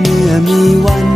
เมื่อมีวัน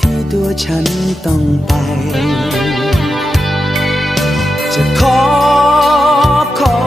ที่ตัวฉันต้องไป จะขอขอ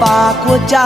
ฝากหัวใจ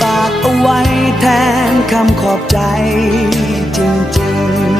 ฝากเอาไว้แทนคำขอบใจจริงๆ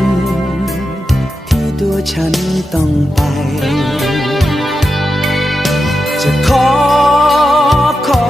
น ฉันต้องไป จะขอขอ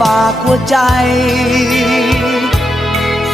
ฝากหัวใจ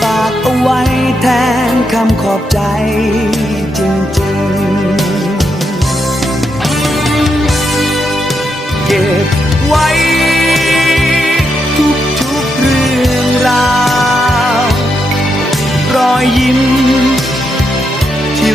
ฝากเอาไว้แทนคำขอบใจจริงๆ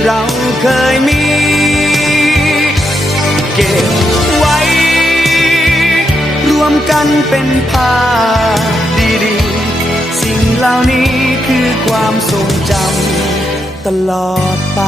เราเคยมี เก็บไว้ รวมกันเป็นภาพดีๆ สิ่งเหล่านี้คือความทรงจำตลอดไป